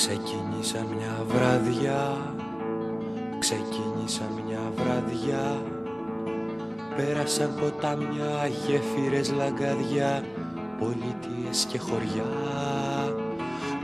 Ξεκίνησα μια βραδιά Ξεκίνησα μια βραδιά. Πέρασαν ποτάμια, γέφυρες, λαγκαδιά Πολιτείες και χωριά.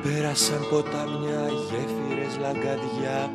Πέρασαν ποτάμια, γέφυρες, λαγκαδιά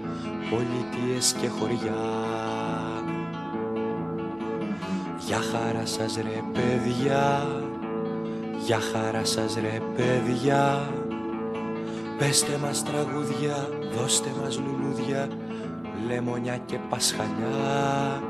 Πολιτείες και χωριά. Για χαρά σας ρε παιδιά Για χαρά σας ρε παιδιά Πεστε μας τραγούδια, δώστε μας λουλούδια Λεμονιά και πασχαλιά.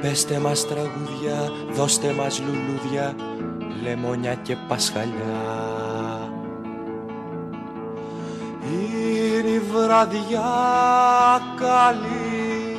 Πεστε μας τραγούδια, δώστε μας λουλούδια Λεμονιά και πασχαλιά. Είναι η βραδιά καλή.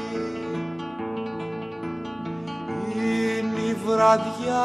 Είναι η βραδιά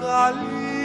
καλή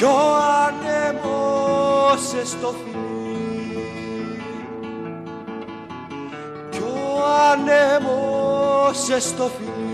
κι ο ανέμος στο φιλί κι ο ανέμος στο φιλί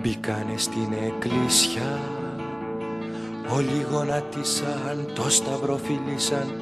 Μπήκανε στην εκκλησιά. Όλοι γονάτισαν, το σταυρό φίλησαν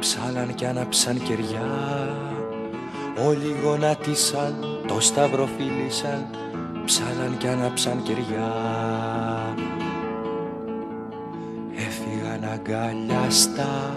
Ψάλαν κι ανάψαν κεριά. Όλοι γονάτισαν, το σταυρό φίλησαν Ψάλαν κι ανάψαν κεριά. Έφυγαν αγκαλιαστά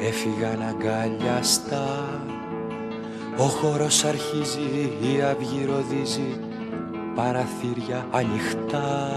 Έφυγαν αγκαλιαστά Ο χώρος αρχίζει, η αυγή ροδίζει παραθύρια ανοιχτά.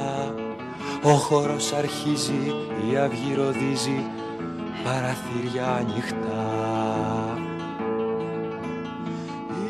Ο χώρος αρχίζει, η αυγή ροδίζει παραθύρια ανοιχτά.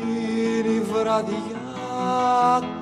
Είναι η βραδιά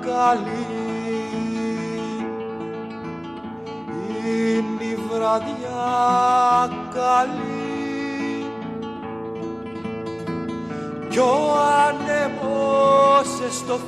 καλή. Είναι η βραδιά καλή κι ο ανέμος στο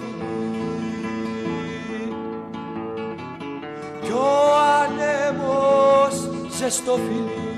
κι ο ανέμος σε στο φιλί